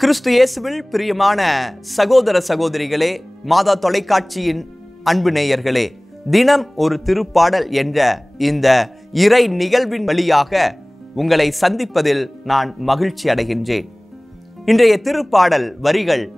கிறிஸ்து இயேசுவில் பிரியமான சகோதர சகோதரிகளே மாதா தொலைக்காட்சியின் அன்பு நேயர்களே தினம் ஒரு திருப்பாடல் என்ற இந்த இறை நிகழ்வின் வழியாக உங்களை சந்திப்பதில் நான் மகிழ்ச்சி அடைகின்றேன். இன்றைய திருப்பாடல் வரிகள்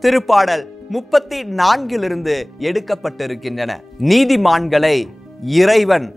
திருப்பாடல் முப்பத்தி நான்கிலிருந்து எடுக்கப்பட்டிருக்கின்றன. நீதிமான்களை இறைவன்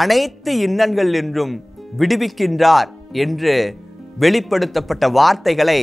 அனைத்து இன்னல்கள் என்றும் விடுவிக்கின்றார் என்று வெளிப்படுத்தப்பட்ட வார்த்தைகளை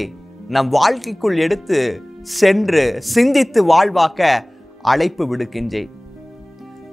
நம் வாழ்க்கைக்குள் எடுத்து சென்று சிந்தித்து வாழ்வாக்க அழைப்பு விடுக்கின்றேன்.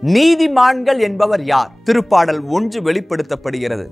நீதிமான்கள் என்பவர் யார்? திருப்பாடல் ஒன்று வெளிப்படுத்தப்படுகிறது.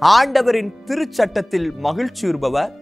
ஆண்டவரின் திருச்சட்டத்தில் மகிழ்ச்சியுறுபவர்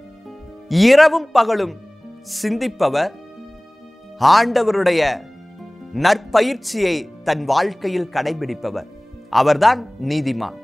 இரவும் பகலும் சிந்திப்பவர் ஆண்டவருடைய நற்பயிற்சியை தன் வாழ்க்கையில் கடைபிடிப்பவர். அவர்தான் நீதிமான்.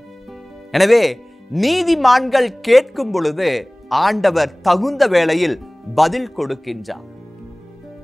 எனவே நீதிமான்கள் கேட்கும் பொழுது ஆண்டவர் தகுந்த வேளையில் பதில் கொடுக்கின்றார்.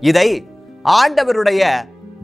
இதை ஆண்டவருடைய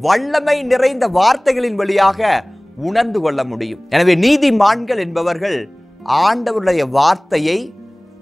வல்லமை நிறைந்த வார்த்தைகளின் வழியாக உணர்ந்து கொள்ள முடியும். எனவே நீதிமான்கள் என்பவர்கள் ஆண்டவருடைய வார்த்தையை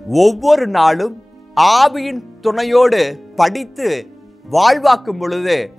ஒவ்வொரு நாளும் ஆவியின் துணையோடு படித்து வாழ்வாக்கும் பொழுது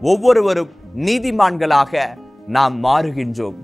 ஒவ்வொருவரும் நீதிமான்களாக நாம் மாறுகின்றோம்.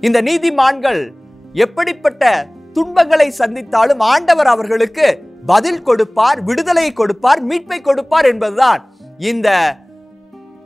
இந்த நீதிமான்கள் எப்படிப்பட்ட துன்பங்களை சந்தித்தாலும் ஆண்டவர் அவர்களுக்கு பதில் கொடுப்பார் விடுதலை கொடுப்பார் மீட்பை கொடுப்பார் என்பதுதான் இந்த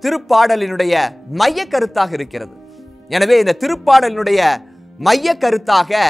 திருப்பாடலினுடைய மைய கருத்தாக இருக்கிறது. எனவே இந்த திருப்பாடலினுடைய மைய கருத்தாக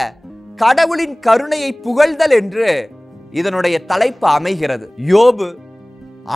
கடவுளின் கருணையை புகழ்தல் என்று இதனுடைய தலைப்பு அமைகிறது. யோபு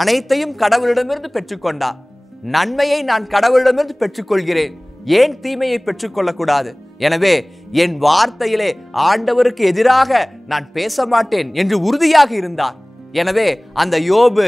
அனைத்தையும் கடவுளிடமிருந்து பெற்றுக்கொண்டார். நன்மையை நான் கடவுளிடமிருந்து பெற்றுக்கொள்கிறேன். ஏன் தீமையை பெற்றுக்கொள்ளக்கூடாது? எனவே என் வார்த்தையிலே ஆண்டவருக்கு எதிராக நான் பேச மாட்டேன் என்று உறுதியாக இருந்தார். எனவே அந்த யோபு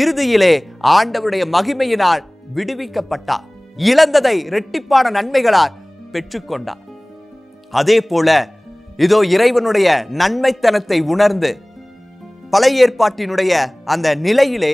இறுதியிலே ஆண்டவருடைய மகிமையினால் விடுவிக்கப்பட்டார். இழந்ததை இரட்டிப்பான நன்மைகளால் பெற்றுக்கொண்டார். அதே போல இதோ இறைவனுடைய நன்மைத்தனத்தை உணர்ந்து பழைய ஏற்பாட்டினுடைய அந்த நிலையிலே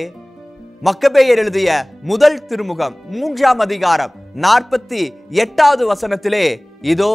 மக்கபேயர் எழுதிய முதல் திருமுகம் மூன்றாம் அதிகாரம் நாற்பத்தி எட்டாவது வசனத்திலே இதோ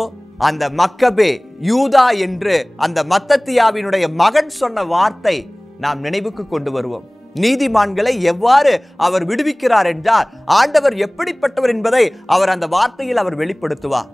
அந்த மக்கபே யூதா என்று அந்த மத்தத்தியாவினுடைய மகன் சொன்ன வார்த்தை நாம் நினைவுக்கு கொண்டு வருவோம். நீதிமான்களை எவ்வாறு அவர் விடுவிக்கிறார் என்றால் ஆண்டவர் எப்படிப்பட்டவர் என்பதை அவர் அந்த வார்த்தையில் அவர் வெளிப்படுத்துவார்.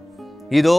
இதோ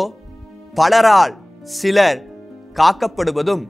பலரால் சிலர் காக்கப்படுவதும்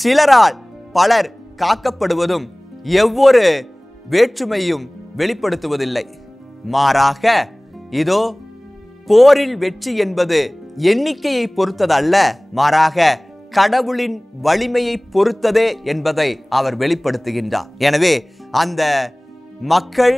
சிலரால் பலர் காக்கப்படுவதும் எவ்வொரு வேற்றுமையும் வெளிப்படுத்துவதில்லை. மாறாக இதோ போரில் வெற்றி என்பது எண்ணிக்கையை பொறுத்ததல்ல மாறாக கடவுளின் வலிமையை பொறுத்ததே என்பதை அவர் வெளிப்படுத்துகின்றார். எனவே அந்த மக்கள்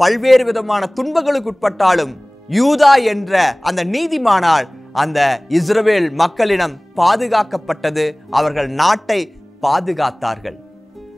பல்வேறு விதமான துன்பங்களுக்கு உட்பட்டாலும் யூதா என்ற அந்த நீதிமானால் அந்த இஸ்ரவேல் மக்களிடம் பாதுகாக்கப்பட்டது அவர்கள் நாட்டை பாதுகாத்தார்கள்.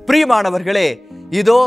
பிரியமானவர்களே இதோ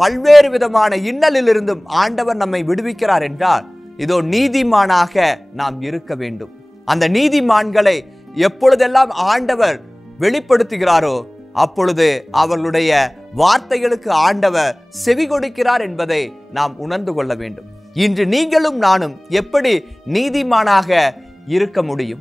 பல்வேறு விதமான இன்னலிலிருந்தும் ஆண்டவர் நம்மை விடுவிக்கிறார் என்றால் இதோ நீதிமானாக நாம் இருக்க வேண்டும். அந்த நீதிமான்களை எப்பொழுதெல்லாம் ஆண்டவர் வெளிப்படுத்துகிறாரோ அப்பொழுது அவர்களுடைய வார்த்தைகளுக்கு ஆண்டவர் செவி கொடுக்கிறார் என்பதை நாம் உணர்ந்து கொள்ள வேண்டும். இன்று நீங்களும் நானும் எப்படி நீதிமானாக இருக்க முடியும்?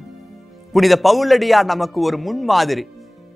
புனித பவுலடியார் நமக்கு ஒரு முன்மாதிரி.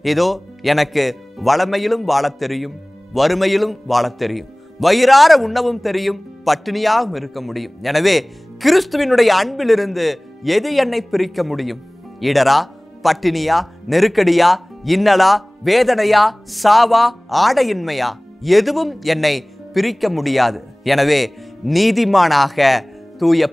ஏதோ எனக்கு வளமையிலும் வாழத் தெரியும் வறுமையிலும் வாழத் தெரியும் வயிறார உண்ணவும் தெரியும் பட்டினியாகவும் இருக்க முடியும். எனவே கிறிஸ்துவினுடைய அன்பிலிருந்து எது என்னை பிரிக்க முடியும்? இடரா பட்டினியா நெருக்கடியா இன்னலா வேதனையா சாவா ஆடையின்மையா? எதுவும் என்னை பிரிக்க முடியாது. எனவே நீதிமானாக தூய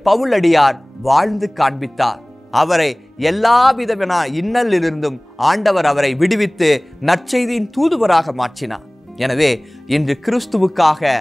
பவுலடியார் வாழ்ந்து காண்பித்தார். அவரை எல்லா விதமான இன்னலிலிருந்தும் ஆண்டவர் அவரை விடுவித்து நற்செய்தியின் தூதுவராக மாற்றினார். எனவே இன்று கிறிஸ்துவுக்காக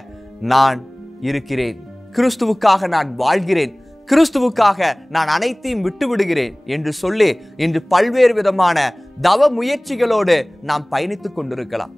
நான் இருக்கிறேன். கிறிஸ்துவுக்காக நான் வாழ்கிறேன். கிறிஸ்துவுக்காக நான் அனைத்தையும் விட்டு விடுகிறேன் என்று சொல்லி இன்று பல்வேறு விதமான தவ முயற்சிகளோடு நாம் பயணித்துக் கொண்டிருக்கலாம்.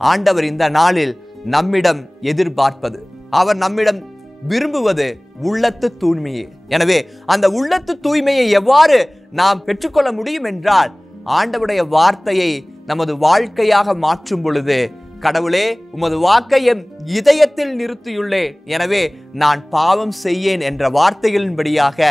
ஆண்டவர் இந்த நாளில் நம்மிடம் எதிர்பார்ப்பது அவர் நம்மிடம் விரும்புவது உள்ளத்து தூய்மையே. எனவே அந்த உள்ளத்து தூய்மையை எவ்வாறு நாம் பெற்றுக்கொள்ள முடியும் என்றால் ஆண்டவுடைய வார்த்தையை நமது வாழ்க்கையாக மாற்றும் பொழுது கடவுளே உமது வாக்கை என் இதயத்தில் நிறுத்தியுள்ளேன் எனவே நான் பாவம் செய்யேன் என்ற வார்த்தைகளின்படியாக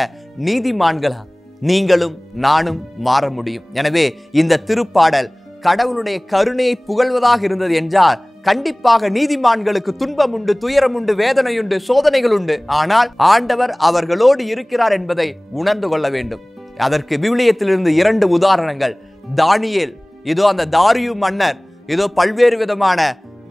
நீதிமான்களா நீங்களும் நானும் மாற முடியும். எனவே இந்த திருப்பாடல் கடவுளுடைய கருணையை புகழ்வதாக இருந்தது என்றால் கண்டிப்பாக நீதிமான்களுக்கு துன்பம் உண்டு துயரம் உண்டு வேதனை உண்டு சோதனைகள் உண்டு ஆனால் ஆண்டவர் அவர்களோடு இருக்கிறார் என்பதை உணர்ந்து கொள்ள வேண்டும். அதற்கு விவிலியத்திலிருந்து இரண்டு உதாரணங்கள். தானியேல் இதோ அந்த தாரியு மன்னர் இதோ பல்வேறு விதமான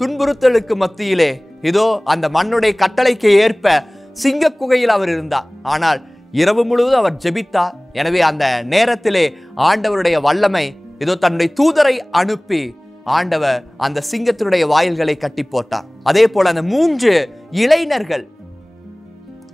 துன்புறுத்தலுக்கு மத்தியிலே இதோ அந்த மண்ணுடைய கட்டளைக்கு ஏற்ப சிங்க குகையில் அவர் இருந்தார். ஆனால் இரவு முழுவதும் அவர் ஜெபித்தார். எனவே அந்த நேரத்திலே ஆண்டவருடைய வல்லமை இதோ தன்னுடைய தூதரை அனுப்பி ஆண்டவர் அந்த சிங்கத்தினுடைய வாயில்களை கட்டி போட்டார். அதே போல அந்த மூன்று இளைஞர்கள்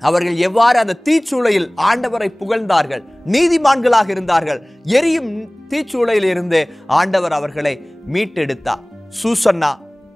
அவர்கள் எவ்வாறு அந்த தீச்சூளையில் ஆண்டவரை புகழ்ந்தார்கள்? நீதிமான்களாக இருந்தார்கள். எரியும் தீச்சூளையில் இருந்து ஆண்டவர் அவர்களை மீட்டெடுத்தார். சூசன்னா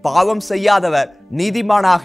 பாவம் செய்யாதவர் நீதிமானாக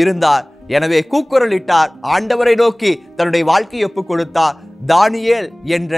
இருந்தார். எனவே கூக்குரலிட்டார் ஆண்டவரை நோக்கி தன்னுடைய வாழ்க்கையை ஒப்புக் கொடுத்தார். தானியேல் என்ற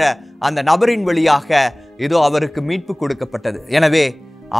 அந்த நபரின் வழியாக இதோ அவருக்கு மீட்பு கொடுக்கப்பட்டது. எனவே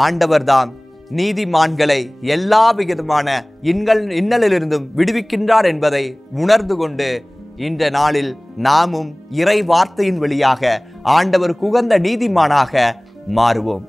ஆண்டவர்தான் நீதிமான்களை எல்லா விதமான இன்னல் இன்னலிலிருந்தும் விடுவிக்கின்றார் என்பதை உணர்ந்து கொண்டு இந்த நாளில் நாமும் இறை வார்த்தையின் வழியாக ஆண்டவர் குகந்த நீதிமானாக மாறுவோம்.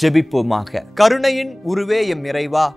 ஜெபிப்போமாக. கருணையின் உருவே எம் இறைவா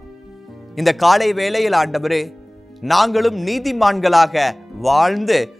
இந்த காலை வேளையில் ஆண்டவரே நாங்களும் நீதிமான்களாக வாழ்ந்து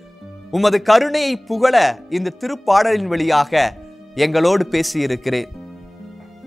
உமது கருணையை புகழ இந்த திருப்பாடலின் வழியாக எங்களோடு பேசியிருக்கிறேன்.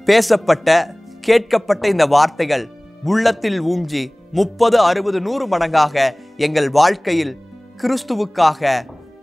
பேசப்பட்ட கேட்கப்பட்ட இந்த வார்த்தைகள் உள்ளத்தில் ஊஞ்சி முப்பது அறுபது நூறு மடங்காக எங்கள் வாழ்க்கையில் கிறிஸ்துவுக்காக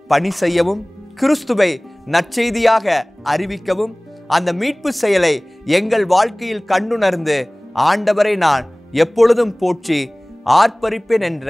பணி செய்யவும் கிறிஸ்துவை நற்செய்தியாக அறிவிக்கவும் அந்த மீட்பு செயலை எங்கள் வாழ்க்கையில் கண்டுணர்ந்து ஆண்டவரை நான் எப்பொழுதும் போற்றி ஆர்ப்பரிப்பேன் என்ற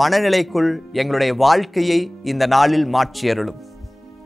மனநிலைக்குள் எங்களுடைய வாழ்க்கையை இந்த நாளில் மாற்றியருளும்.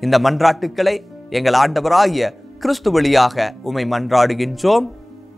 இந்த மன்றாட்டுக்களை எங்கள் ஆண்டவராகிய கிறிஸ்து வழியாக உமை மன்றாடுகின்றோம்.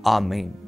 Amen.